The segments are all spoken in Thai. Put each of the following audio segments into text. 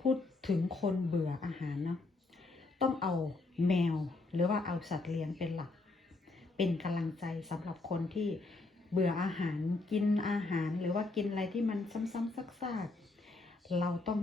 พูดถึงคนเบื่ออาหารเนาะต้องเอาแมวหรือว่าเอาสัตว์เลี้ยงเป็นหลัก เป็นกำลังใจสำหรับคนที่เบื่ออาหารกินอาหารหรือว่ากินอะไรที่มันซ้ำๆซากๆ เราต้อง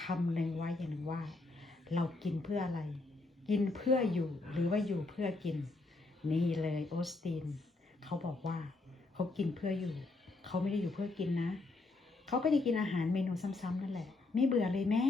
คำนึงไว้อย่างหนึ่งว่า เรากินเพื่ออะไร กินเพื่ออยู่หรือว่าอยู่เพื่อกิน นี่เลยโอสตินเขาบอกว่าเขากินเพื่ออยู่ เขาไม่ได้อยู่เพื่อกินนะ เขาก็จะกินอาหารเมนูซ้ำๆนั่นแหละ ไม่เบื่อเลยแม่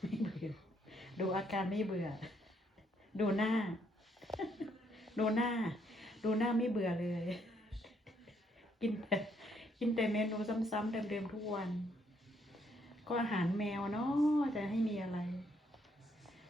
ไม่เบื่อ ดูอาการไม่เบื่อ ดูหน้า ดูหน้า ดูหน้าไม่เบื่อเลย กินแต่กินแต่เมนูซ้ำๆเดิมๆทุกวัน ก็อาหารแมวเนาะจะให้มีอะไร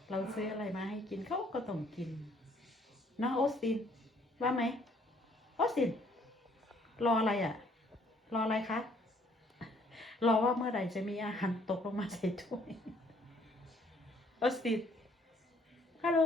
เราซื้ออะไรมาให้กินเขาก็ต้องกินนาะโอสตินว่าไหมโอสตินรออะไรอะ รออะไรคะรอว่าเมื่อไหร่จะมีอาหารตกลงมาใส่ถ้วยออสตินฮัลโหล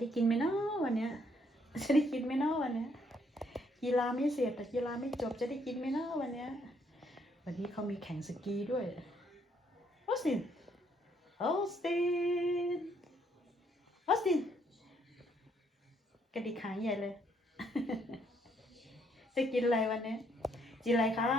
ได้กินไหมเนาะวันเนี้ย จะได้กินไหมเนาะวันเนี้ย กีฬาไม่เสร็จแต่กีฬาไม่จบจะได้กินไหมเนาะวันเนี้ย วันนี้เขามีแข่งสกีด้วยออสตินออสตินออสตินกระดิกหางใหญ่เลย จะกินอะไรวันนี้กินอะไรคะ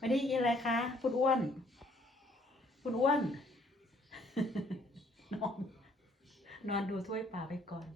วันนี้กินอะไรคะคุณอ้วน คุณอ้วนนอน นอนดูถ้วยป่าไปก่อน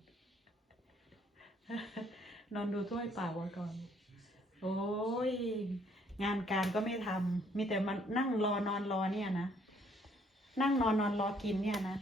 นอนดูถ้วยป่าไว้ก่อน โอ้ย งานการก็ไม่ทำมีแต่มานั่งรอนอนรอเนี่ยนะ นั่งนอนนอนรอกินเนี่ยนะ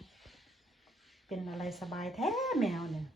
เป็นอะไรสบายแท้แมวเนี่ย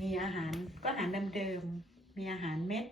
มีอาหารก็อาหารเดิมๆ มีอาหารเม็ด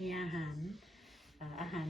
มีอาหารอาหาร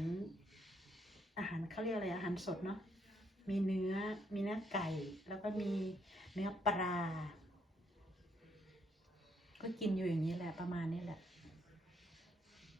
อาหารเขาเรียกอะไรอาหารสดเนาะ มีเนื้อ มีเนื้อไก่ แล้วก็มีเนื้อปลา ก็กินอยู่อย่างนี้แหละประมาณนี้แหละ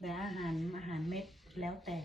แต่อาหารอาหารเม็ดแล้วแต่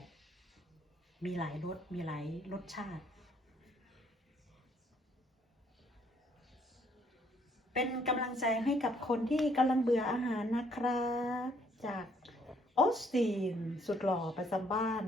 มีหลายรส มีหลายรสชาติ เป็นกำลังใจให้กับคนที่กำลังเบื่ออาหารนะครับ จากออสตินสุดหล่อประจำบ้าน